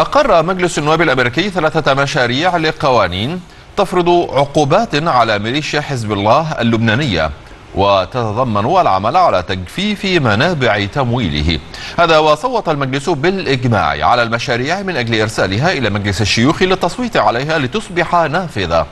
أقر مجلس النواب الأمريكي ثلاثة مشاريع لقوانين تفرض عقوبات على ميليشيا حزب الله اللبنانية وتتضمن العمل على تجفيف منابع تمويله. هذا وصوت المجلس بالإجماع على المشاريع من أجل إرسالها إلى مجلس الشيوخ للتصويت عليها لتصبح نافذة.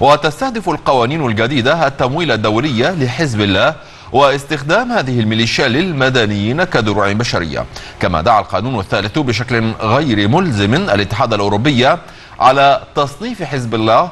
وتستهدف القوانين الجديدة التمويل الدولي لحزب الله واستخدام هذه الميليشيا للمدنيين كدروع بشرية. كما دعا القانون الثالث بشكل غير ملزم الاتحاد الأوروبي على تصنيف حزب الله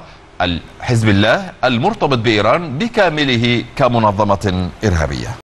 حزب الله المرتبط بإيران بكامله كمنظمة إرهابية.